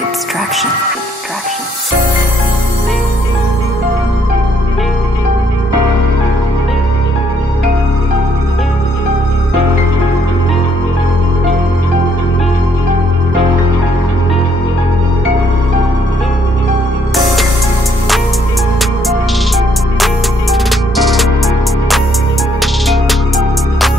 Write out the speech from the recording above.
Abstraction. Abstraction.